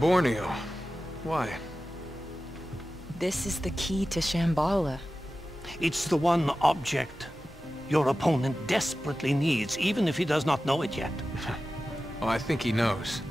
Borneo. Why? This is the key to Shambhala. It's the one object your opponent desperately needs, even if he does not know it yet. Oh, I think he knows.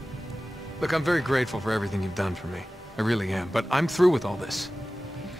Look, I'm very grateful for everything you've done for me. I really am, but I'm through with all this.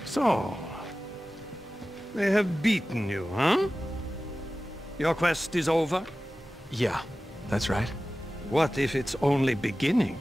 So, they have beaten you, huh? Your quest is over? Yeah, that's right. What if it's only beginning?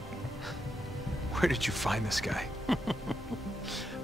Where did you find this guy?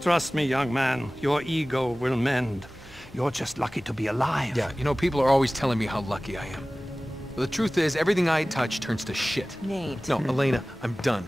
Trust me, young man, your ego will mend. You're just lucky to be alive. Yeah, you know, people are always telling me how lucky I am. But the truth is, everything I touch turns to shit. Nate. No, Elena, I'm done.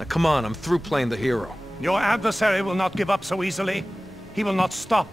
Now come on, I'm through playing the hero. Your adversary will not give up so easily. He will not stop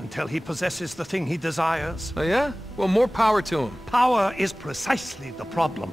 until he possesses the thing he desires. Oh yeah? Well, more power to him. Power is precisely the problem.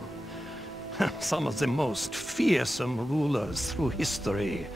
Some of the most fearsome rulers through history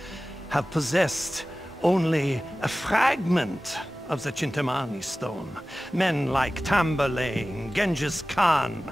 have possessed only a fragment of the Chintamani stone. Men like Tamburlaine, Genghis Khan.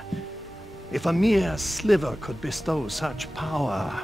If a mere sliver could bestow such power,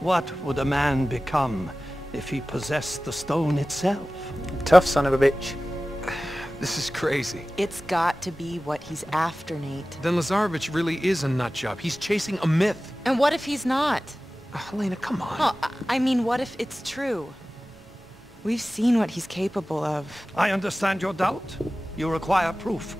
what would a man become if he possessed the stone itself? Tough son of a bitch. This is crazy. It's got to be what he's after, Nate. Then Lazarevic really is a nut job. He's chasing a myth. And what if he's not? Uh, Elena, come on. Oh, I- I mean, what if it's true? We've seen what he's capable of. I understand your doubt. You require proof.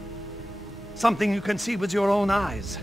Something you can see with your own eyes.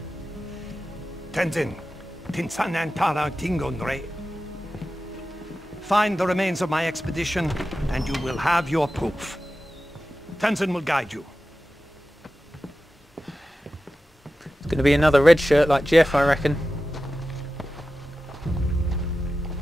Tenzin, Tinsanantara Tingonre. Find the remains of my expedition, and you will have your proof. Tenzin will guide you. It's going to be another red shirt like Jeff, I reckon.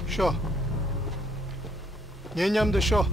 Sure. Nyenyam de sure.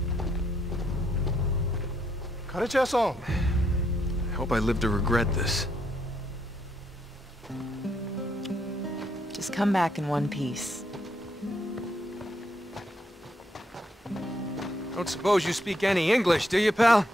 I hope I live to regret this. Just come back in one piece. Don't suppose you speak any English, do you, pal?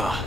Well,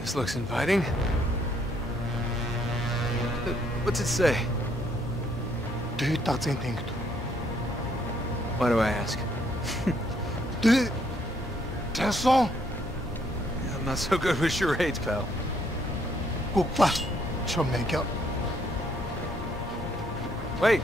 this looks inviting. What's it say? Do you touch anything? Why do I ask? Du tatsen. I'm not so good with charades, pal. Kukla, your makeup. Wait.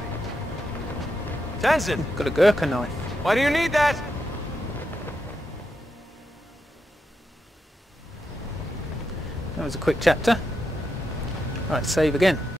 Tenzin! Got a Gurkha knife. Why do you need that? That was a quick chapter. Right, save again.